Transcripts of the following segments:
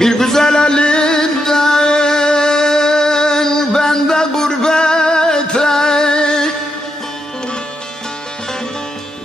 Bir güzel elinden ben de gurbete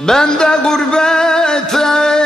Ben de gurbete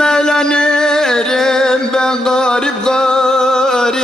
düştüm eğlenirim ben garip garip.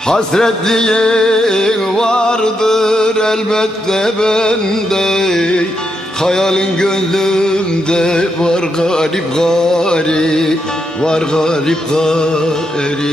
Hasretliğin vardır elbette bende. Hayalin gönlümde var garip garip Var garip garip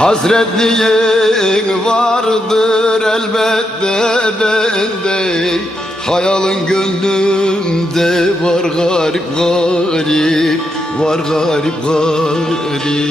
Hasretliğin vardır elbette bende. Hayalin gönlümde var garip garip Var garip garip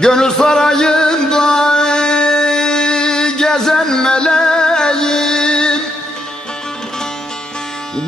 Gönül sarayında gezen meleğim.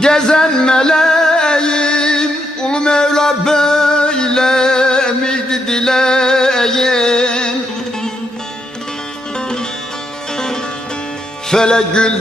Gezen meleğim Ulu Mevla böyle miydi dileğim. Felek gül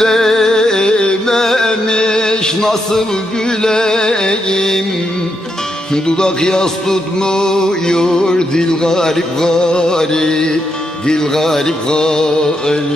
dememiş nasıl güleyim Dudak yas tutmuyor dil garip garip Dil garip garip.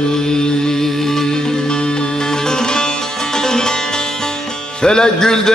Felek gül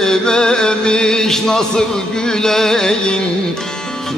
dememiş nasıl güleyim?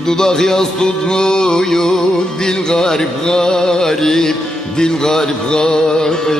Dudak yas tutmuyor dil garip garip Dil garip garip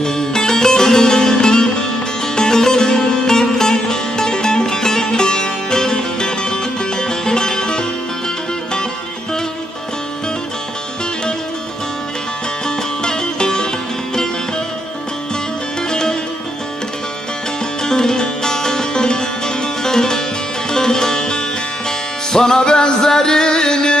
Sana benzerini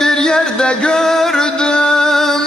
bir yerde gördüm.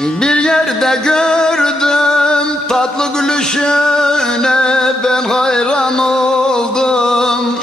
Bir yerde gördüm tatlı gülüşüne ben hayran oldum.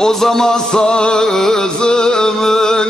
O zaman sazımın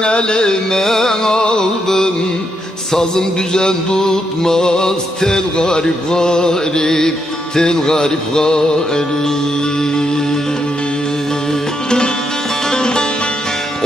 elime aldım. Sazım düzen tutmaz tel garip garip Tel garip garip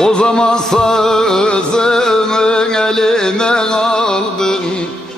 O zaman sazımın elime aldım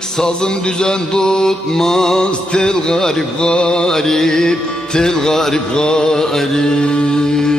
Sazım düzen tutmaz tel garip garip Tel garip garip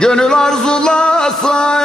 Gönül arzulasa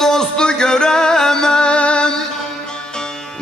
dostu göremem.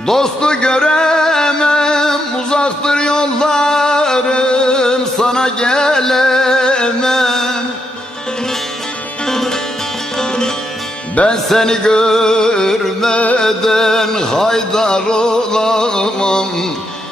Dostu göremem uzaktır yollarım sana gelemem. Ben seni görmeden haydar olamam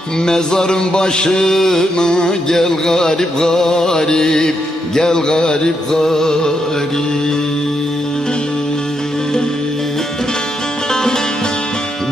Mezarın başına gel garip garip Gel garip garip.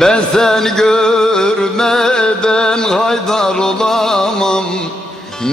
Ben seni görmeden haydar olamam.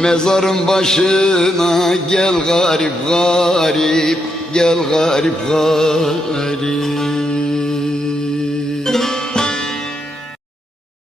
Mezarın başına gel garip garip Gel garip garip